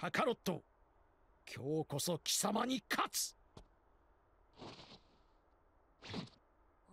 カカロット。今日こそ貴様に勝つ。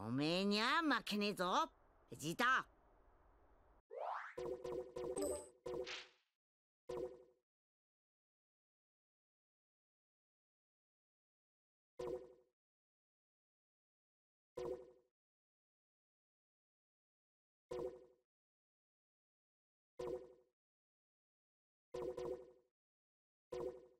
おめえにゃ負けねえぞ。ベジータ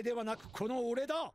前ではなくこの俺だ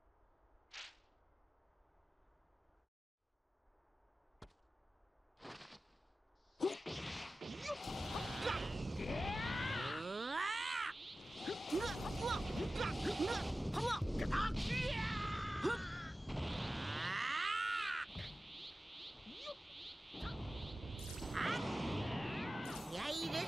気合い入れぞ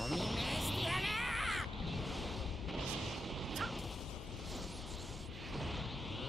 お見舞いしてやる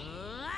うわ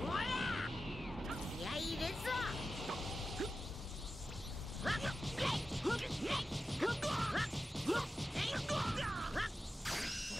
ほら気合い入れぞ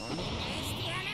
お見舞いしてやる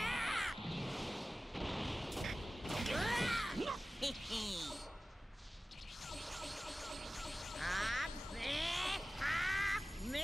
うわへへあっめあっめ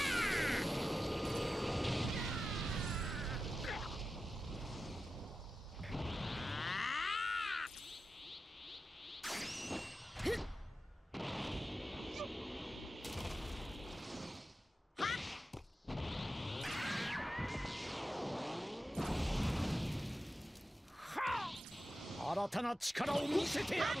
新たな力を見せてやる。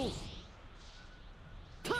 行くぞ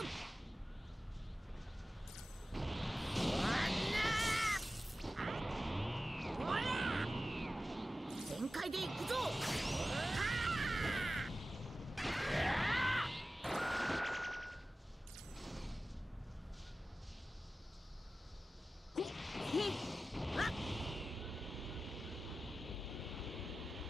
全開で行くぞ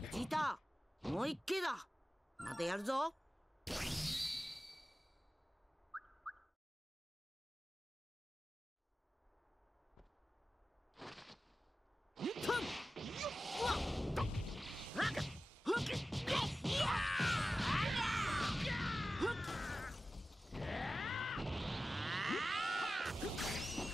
ベジータもう一回だ。またやるぞ。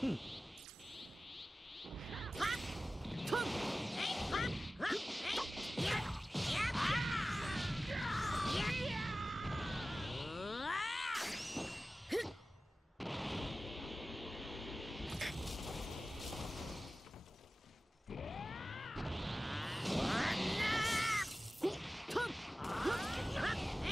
Hmm.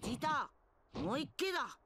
ベジータもう一回だ。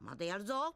またやるぞ。